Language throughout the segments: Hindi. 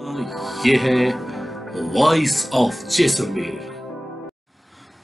ये है वॉइस ऑफ़ जैसलमेर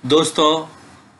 दोस्तों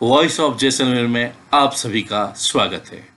वॉइस ऑफ़ जैसलमेर में आप सभी का स्वागत है।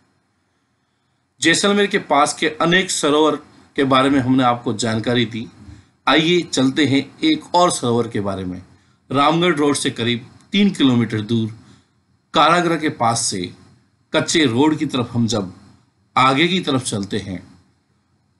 जैसलमेर के पास के अनेक सरोवर के बारे में हमने आपको जानकारी दी। आइए चलते हैं एक और सरोवर के बारे में। रामगढ़ रोड से करीब तीन किलोमीटर दूर, कारागृह के पास से कच्चे रोड की तरफ़ हम जब आगे की तरफ़ चलते हैं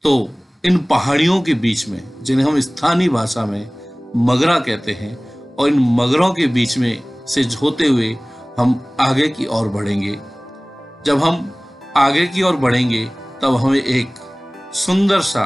तो इन पहाड़ियों के बीच में, जिन्हें हम स्थानीय भाषा में मगरा कहते हैं, और इन मगरों के बीच में से होते हुए हम आगे की ओर बढ़ेंगे। जब हम आगे की ओर बढ़ेंगे, तब हमें एक सुंदर सा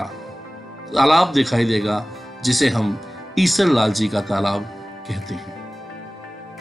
तालाब दिखाई देगा, जिसे हम ईसर लाल जी का तालाब कहते हैं।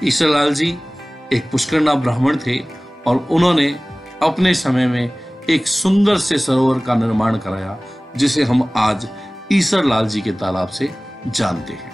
ईसर लाल जी एक पुष्करना ब्राह्मण थे, और उन्होंने अपने समय में एक सुंदर से सरोवर का निर्माण कराया जिसे हम आज ईसर लाल जी के तालाब से जानते हैं।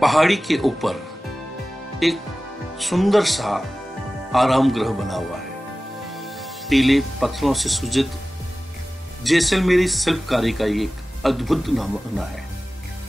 पहाड़ी के ऊपर एक सुंदर सा आराम ग्रह बना हुआ है। पीले पत्थरों से सुजित जैसलमेरी शिल्पकारी का एक अद्भुत नमूना है।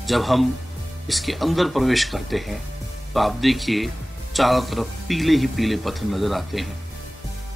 जब हम इसके अंदर प्रवेश करते हैं तो आप देखिए, चारों तरफ़ पीले ही पीले पत्थर नज़र आते हैं।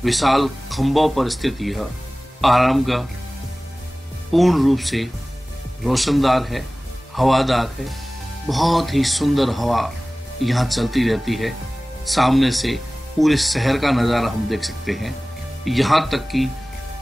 विशाल खंभों पर स्थित यह आरामगाह पूर्ण रूप से रोशनदार है, हवादार है, बहुत ही सुंदर हवा यहाँ चलती रहती है। सामने से पूरे शहर का नज़ारा हम देख सकते हैं। यहाँ तक कि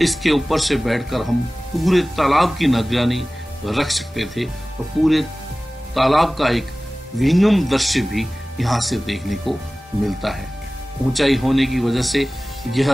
इसके ऊपर से बैठकर हम पूरे तालाब की निगरानी रख सकते थे और पूरे तालाब का एक विंगम दृश्य भी यहाँ से देखने को मिलता है। ऊंचाई होने की वजह से यह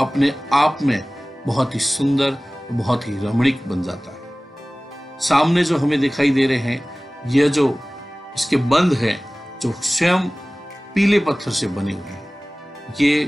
अपने आप में बहुत ही सुंदर, बहुत ही रमणीक बन जाता है। सामने जो हमें दिखाई दे रहे हैं, यह जो इसके बंद है, जो स्वयं पीले पत्थर से बने हुए हैं, ये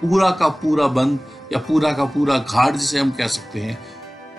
पूरा का पूरा बंद या पूरा का पूरा घाट जिसे हम कह सकते हैं,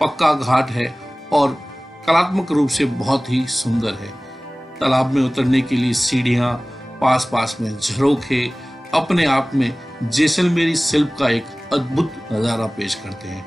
पक्का घाट है और कलात्मक रूप से बहुत ही सुंदर है। तालाब में उतरने के लिए सीढ़ियाँ पास पास में झरोखे, अपने आप में जैसलमेरी शिल्प का एक अद्भुत नज़ारा पेश करते हैं।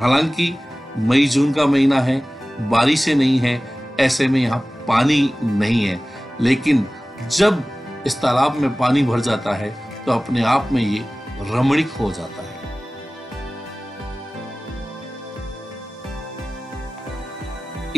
हालाँकि मई जून का महीना है, बारिशें नहीं है, ऐसे में यहाँ पानी नहीं है। लेकिन जब इस तालाब में पानी भर जाता है तो अपने आप में ये रमणीक हो जाता है।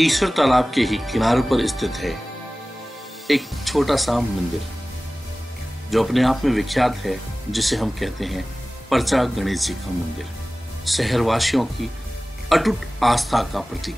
ईश्वर तालाब के ही किनारे पर स्थित है। एक छोटा सा मंदिर, जो अपने आप में विख्यात है, जिसे हम कहते हैं परचा गणेश जी का मंदिर। शहरवासियों की अटूट आस्था का प्रतीक।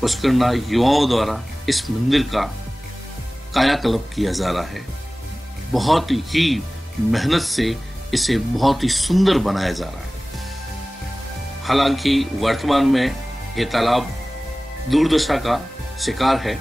पुष्करना युवाओं द्वारा इस मंदिर का कायाकल्प किया जा रहा है। बहुत ही मेहनत से इसे बहुत ही सुंदर बनाया जा रहा है। हालाँकि वर्तमान में यह तालाब दुर्दशा का शिकार है।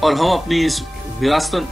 और हम अपनी इस विरासत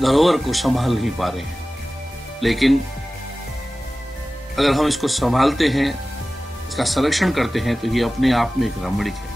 धरोहर को संभाल नहीं पा रहे हैं। लेकिन अगर हम इसको संभालते हैं, इसका संरक्षण करते हैं तो ये अपने आप में एक रमणीक है।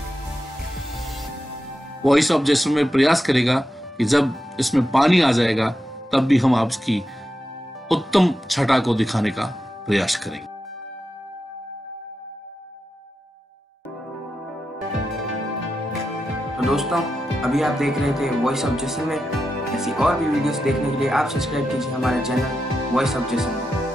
वॉइस ऑफ़ जैसे में प्रयास करेगा कि जब इसमें पानी आ जाएगा, तब भी हम आपकी उत्तम छटा को दिखाने का प्रयास करेंगे। दोस्तों, अभी आप देख रहे थे वॉइस ऑफ़ जैसलमेर ऐसी और भी वीडियोस देखने के लिए आप सब्सक्राइब कीजिए हमारे चैनल वॉइस ऑफ़ जैसलमेर